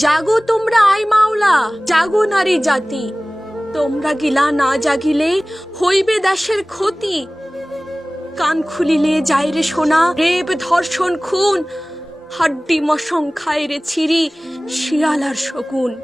জাগো তোমরা, আই মাওলা, জাগো নারী জাতি। তোমরা গিলা না জাগিলে হইবে দেশের ক্ষতি। কান খুলিলে যায় রে সোনা রেপ ধর্ষণ খুন। হাড্ডি মশং খায় রে ছিরি শিয়ালার শকুন।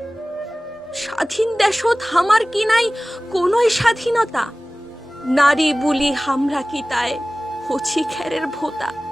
স্বাধীন দেশত হামার কি নাই কোনোই স্বাধীনতা? নারী বুলি হামরা কি তাই? হছি খেরের ভোতা।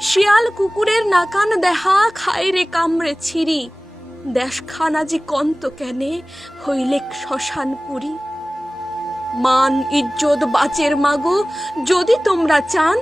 শিয়াল কুকুরের নাকান দেহা খায় রে কামড়ে ছিরি দেশখানা যে কন্ত কেনে হইলে শ্মশান পুরী। মান ইজ্জত বাচের মাগো, যদি তোমরা চান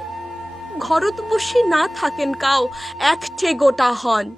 ঘরত বসে না থাকেন কাও, একঠে গোটা হন।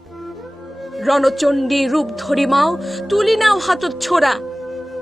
রণচণ্ডী রূপ ধরিমাও তুলি নাও হাতত ছোড়া।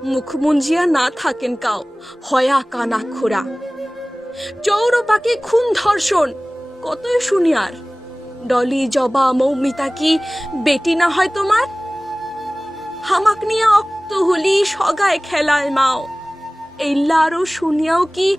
মুখ মুঞ্জিয়া না থাকেন কাও, হয়া কানা খোরা চৌরপাকে খুন ধর্ষণ কতই শুনি আর। ডলি, জবা মৌমিতা কি বেটি না হয় তোমার? হামাক নিয়ে অক্ত হলি সগায় খেলায় মাও। এইলারও শুনিয়াও কি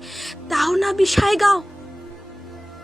তাও না বিষায় গাও?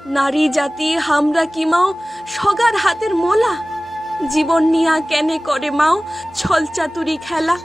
নারী জাতি, হামরা কি মাও সগার হাতের মোলা? জীবন নিয়া কেনে করে মাও ছলচাতুরি খেলা?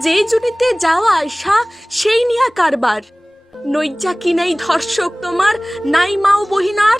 যেই জুটিতে যাওয়া আসা সেই নিয়া কারবার। নৈজা কি নেই ধর্ষক তোমার, নাই মাও বহিনার।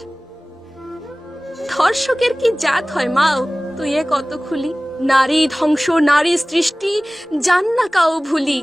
ধর্ষকের কি জাত হয় মাও? তুই এ কত খুলি? নারী ধ্বংস, নারী সৃষ্টি জান না কাও ভুলি।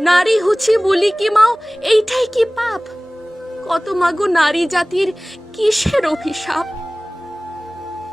নারী হুছি বলি কি মাও? এইটাই কি পাপ? কত মাগো নারী জাতির কিসের অভিশাপ?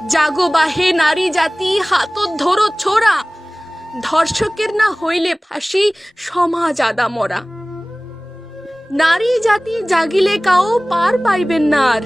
জাগো বাহে নারী জাতি হাতত ধরো ছোড়া। ধর্ষকের না হইলে ফাঁসি, সমাজ আদা মরা। নারী জাতি জাগিলে কাও পার পাইবেন না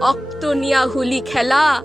অক্ত নিয়া হুলি খেলা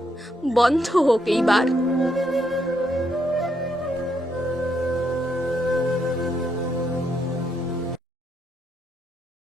বন্ধ হোক এইবার।